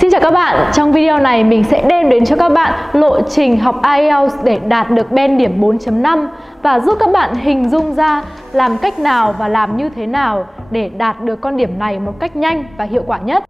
Xin chào các bạn, trong video này mình sẽ đem đến cho các bạn lộ trình học IELTS để đạt được band điểm 4.5 và giúp các bạn hình dung ra làm cách nào và làm như thế nào để đạt được con điểm này một cách nhanh và hiệu quả nhất.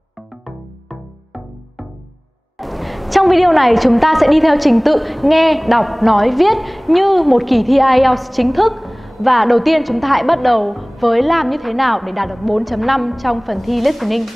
Trong video này chúng ta sẽ đi theo trình tự nghe, đọc, nói, viết như một kỳ thi IELTS chính thức và đầu tiên chúng ta hãy bắt đầu với làm như thế nào để đạt được 4.5 trong phần thi listening.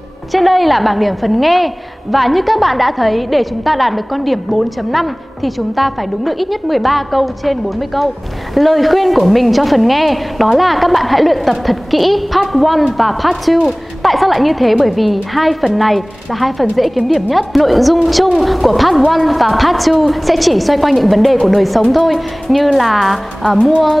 Trên đây là bảng điểm phần nghe và như các bạn đã thấy để chúng ta đạt được con điểm 4.5 thì chúng ta phải đúng được ít nhất 13 câu trên 40 câu. Lời khuyên của mình cho phần nghe đó là các bạn hãy luyện tập thật kỹ part 1 và part 2. Tại sao lại như thế? Bởi vì hai phần này là hai phần dễ kiếm điểm nhất. Nội dung chung của part 1 và part 2 sẽ chỉ xoay quanh những vấn đề của đời sống thôi như là uh, mua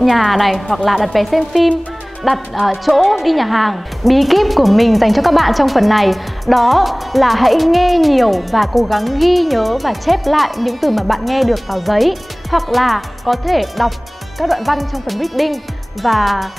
nhà này hoặc là đặt vé xem phim đặt uh, chỗ đi nhà hàng bí kíp của mình dành cho các bạn trong phần này. Đó là hãy nghe nhiều và cố gắng ghi nhớ và chép lại những từ mà bạn nghe được vào giấy. Hoặc là có thể đọc các đoạn văn trong phần reading và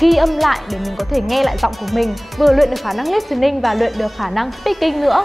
ghi âm lại để mình có thể nghe lại giọng của mình. Vừa luyện được khả năng listening và luyện được khả năng speaking nữa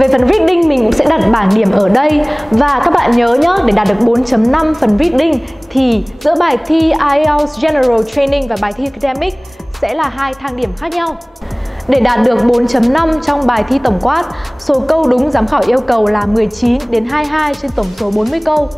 về phần reading mình cũng sẽ đặt bảng điểm ở đây và các bạn nhớ nhé để đạt được 4.5 phần reading thì giữa bài thi IELTS General Training và bài thi Academic sẽ là hai thang điểm khác nhau. Để đạt được 4.5 trong bài thi tổng quát, số câu đúng giám khảo yêu cầu là 19 đến 22 trên tổng số 40 câu.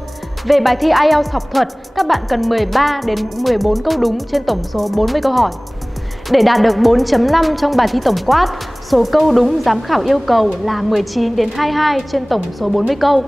Về bài thi IELTS học thuật, các bạn cần 13 đến 14 câu đúng trên tổng số 40 câu hỏi. Để đạt được 4.5 trong bài thi tổng quát, số câu đúng giám khảo yêu cầu là 19 đến 22 trên tổng số 40 câu.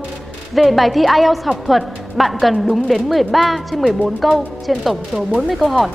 Về bài thi IELTS học thuật, bạn cần đúng đến 13 trên 14 câu trên tổng số 40 câu hỏi.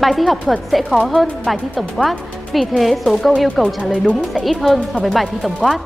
Bài thi học thuật sẽ khó hơn bài thi tổng quát, vì thế số câu yêu cầu trả lời đúng sẽ ít hơn so với bài thi tổng quát.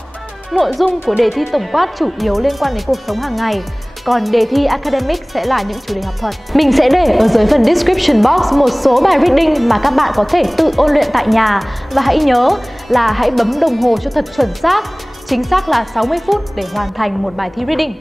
Nội dung của đề thi tổng quát chủ yếu liên quan đến cuộc sống hàng ngày, còn đề thi academic sẽ là những chủ đề học thuật. Mình sẽ để ở dưới phần description box một số bài reading mà các bạn có thể tự ôn luyện tại nhà và hãy nhớ là hãy bấm đồng hồ cho thật chuẩn xác chính xác là 60 phút để hoàn thành một bài thi reading.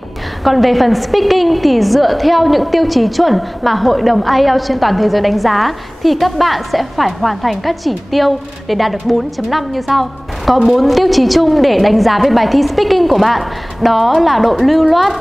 Còn về phần speaking thì dựa theo những tiêu chí chuẩn mà Hội đồng IELTS trên toàn thế giới đánh giá thì các bạn sẽ phải hoàn thành các chỉ tiêu để đạt được 4.5 như sau. Có 4 tiêu chí chung để đánh giá về bài thi speaking của bạn, đó là độ lưu loát,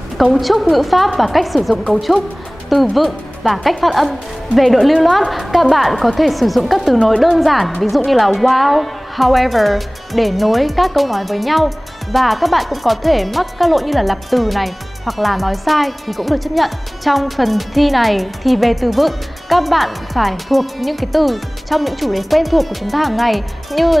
cấu trúc ngữ pháp và cách sử dụng cấu trúc, từ vựng và cách phát âm. Về độ lưu loát, các bạn có thể sử dụng các từ nối đơn giản, ví dụ như là wow, however để nối các câu nói với nhau và các bạn cũng có thể mắc các lỗi như là lặp từ này hoặc là nói sai thì cũng được chấp nhận. Trong phần thi này thì về từ vựng, các bạn phải thuộc những cái từ trong những chủ đề quen thuộc của chúng ta hàng ngày như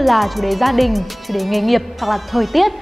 là chủ đề gia đình, chủ đề nghề nghiệp hoặc là thời tiết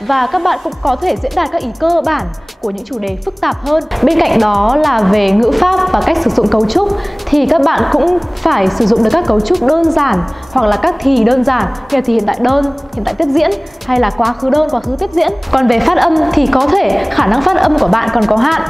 và các bạn cũng có thể diễn đạt các ý cơ bản của những chủ đề phức tạp hơn. Bên cạnh đó là về ngữ pháp và cách sử dụng cấu trúc thì các bạn cũng phải sử dụng được các cấu trúc đơn giản hoặc là các thì đơn giản như thì hiện tại đơn, hiện tại tiếp diễn hay là quá khứ đơn, quá khứ tiếp diễn. Còn về phát âm thì có thể khả năng phát âm của bạn còn có hạn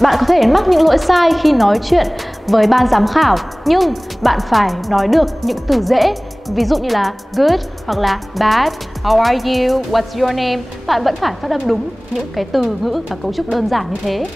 bạn có thể mắc những lỗi sai khi nói chuyện với ban giám khảo nhưng bạn phải nói được những từ dễ ví dụ như là good hoặc là bad. How are you? What's your name? Bạn vẫn phải phát âm đúng những cái từ ngữ và cấu trúc đơn giản như thế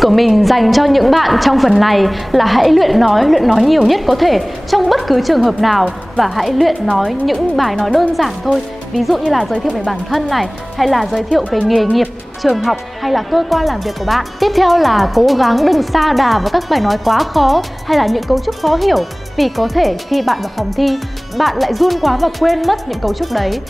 Tips của mình dành cho những bạn trong phần này là hãy luyện nói, luyện nói nhiều nhất có thể trong bất cứ trường hợp nào và hãy luyện nói những bài nói đơn giản thôi. Ví dụ như là giới thiệu về bản thân này hay là giới thiệu về nghề nghiệp, trường học hay là cơ quan làm việc của bạn. Tiếp theo là cố gắng đừng xa đà vào các bài nói quá khó hay là những cấu trúc khó hiểu vì có thể khi bạn vào phòng thi bạn lại run quá và quên mất những cấu trúc đấy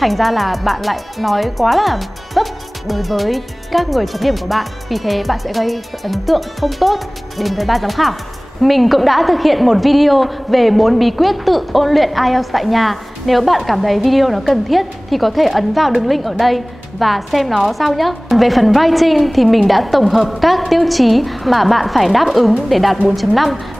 thành ra là bạn lại nói quá là vấp đối với các người chấm điểm của bạn vì thế bạn sẽ gây ấn tượng không tốt đến với ban giám khảo mình cũng đã thực hiện một video về 4 bí quyết tự ôn luyện IELTS tại nhà. Nếu bạn cảm thấy video nó cần thiết thì có thể ấn vào đường link ở đây và xem nó sau nhé. Về phần writing thì mình đã tổng hợp các tiêu chí mà bạn phải đáp ứng để đạt 4.5.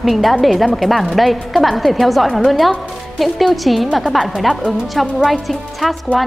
Mình đã để ra một cái bảng ở đây, các bạn có thể theo dõi nó luôn nhé. Những tiêu chí mà các bạn phải đáp ứng trong Writing Task 1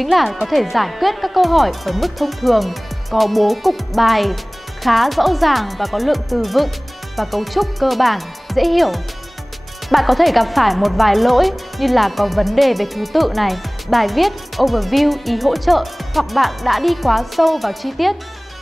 chính là có thể giải quyết các câu hỏi ở mức thông thường, có bố cục bài khá rõ ràng và có lượng từ vựng và cấu trúc cơ bản, dễ hiểu. Bạn có thể gặp phải một vài lỗi như là có vấn đề về thứ tự này, bài viết, overview, ý hỗ trợ hoặc bạn đã đi quá sâu vào chi tiết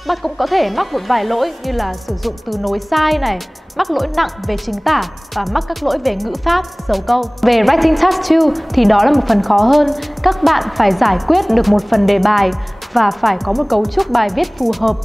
bạn cũng có thể mắc một vài lỗi như là sử dụng từ nối sai này, mắc lỗi nặng về chính tả và mắc các lỗi về ngữ pháp, dấu câu. Về Writing Task 2 thì đó là một phần khó hơn. Các bạn phải giải quyết được một phần đề bài và phải có một cấu trúc bài viết phù hợp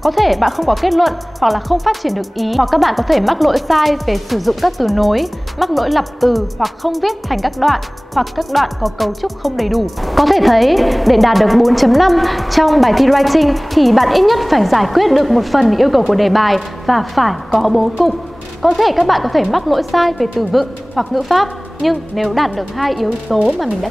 có thể bạn không có kết luận hoặc là không phát triển được ý hoặc các bạn có thể mắc lỗi sai về sử dụng các từ nối, mắc lỗi lặp từ hoặc không viết thành các đoạn hoặc các đoạn có cấu trúc không đầy đủ. Có thể thấy để đạt được 4.5 trong bài thi writing thì bạn ít nhất phải giải quyết được một phần yêu cầu của đề bài và phải có bố cục. Có thể các bạn có thể mắc lỗi sai về từ vựng hoặc ngữ pháp nhưng nếu đạt được hai yếu tố mà mình đã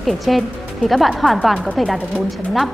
kể trên thì các bạn hoàn toàn có thể đạt được 4.5.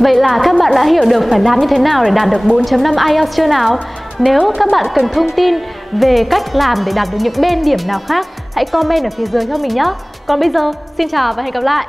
Vậy là các bạn đã hiểu được phải làm như thế nào để đạt được 4.5 IELTS chưa nào? Nếu các bạn cần thông tin về cách làm để đạt được những bên điểm nào khác, hãy comment ở phía dưới cho mình nhé. Còn bây giờ, xin chào và hẹn gặp lại!